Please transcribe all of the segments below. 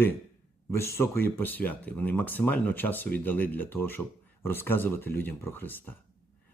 люди високої посвяти. Вони максимально часу віддали для того, щоб розказувати людям про Христа.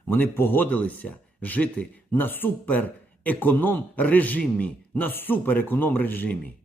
Вони погодилися жити на супереконом режимі. На супереконом режимі.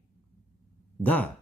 Да,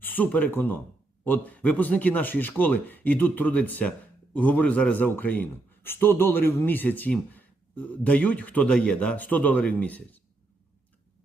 супереконом. От випускники нашої школи йдуть трудитися, говорю зараз за Україну. 100 доларів в місяць їм е, дають, хто дає, да? 100 доларів в місяць.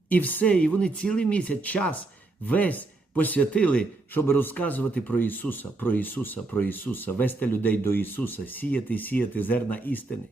І все, і вони цілий місяць, час весь посвятили, щоб розказувати про Ісуса, про Ісуса, про Ісуса, вести людей до Ісуса, сіяти, сіяти зерна істини.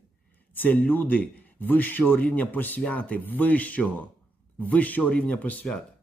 Це люди вищого рівня посвяти, вищого, вищого рівня посвяти.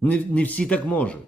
Не, не всі так можуть.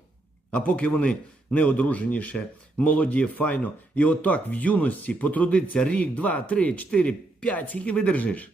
А поки вони не одружені ще, молоді, файно, і отак в юності потрудиться рік, два, три, чотири, п'ять, скільки видержиш.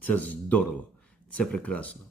Це здорово, це прекрасно,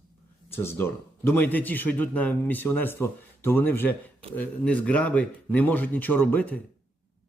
це здорово. Думаєте, ті, що йдуть на місіонерство, то вони вже е, не зграби, не можуть нічого робити,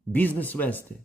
бізнес вести.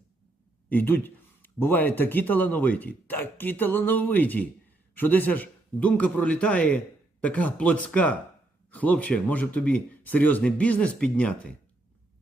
Йдуть, бувають такі талановиті, такі талановиті, що десь аж думка пролітає така плотська. Хлопче, може б тобі серйозний бізнес підняти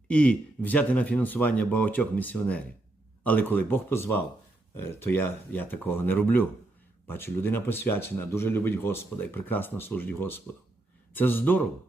і взяти на фінансування багатьох місіонерів. Але коли Бог позвав, е, то я, я такого не роблю. Бачу, людина посвячена, дуже любить Господа і прекрасно служить Господу. Це здорово.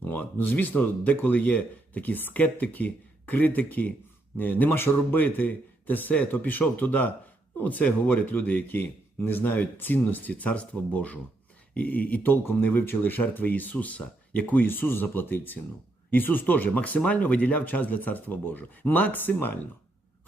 От. Ну, звісно, деколи є такі скептики, критики, е, нема що робити, те все, то пішов туди. Ну, це говорять люди, які не знають цінності Царства Божого і, і, і толком не вивчили жертви Ісуса, яку Ісус заплатив ціну. Ісус теж максимально виділяв час для Царства Божого. Максимально.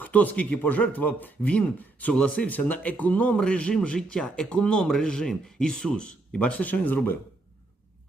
Хто скільки пожертвував, Він согласився на економ режим життя, економ режим Ісус. І бачите, що Він зробив?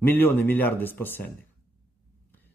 Мільйони, мільярди спасених.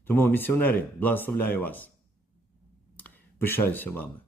Тому, місіонери, благословляю вас. Пишаюся вами.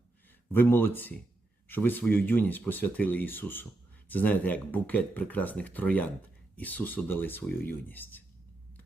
Ви молодці, що ви свою юність посвятили Ісусу. Це знаєте, як букет прекрасних троянд Ісусу дали свою юність.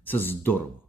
Це здорово.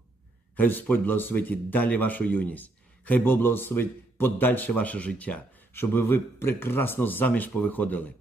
Хай Господь благословить і далі вашу юність. Хай Бог благословить подальше ваше життя, щоб ви прекрасно заміж повиходили,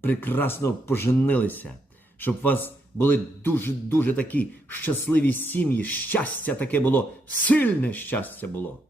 прекрасно поженилися, щоб у вас були дуже-дуже такі щасливі сім'ї, щастя таке було, сильне щастя було.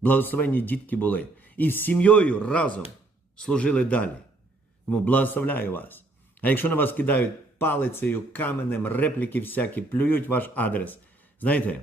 Благословенні дітки були. І з сім'єю разом служили далі. Тому благословляю вас. А якщо на вас кидають палицею, каменем, репліки всякі, плюють ваш адрес. Знаєте,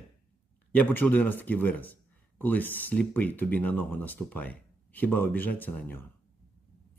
я почув один раз такий вираз, коли сліпий тобі на ногу наступає, хіба обіжаться на нього?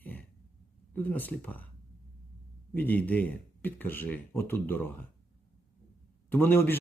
Ні. Людина сліпа. Відійди, підкажи, отут дорога. Тому не обіжайте.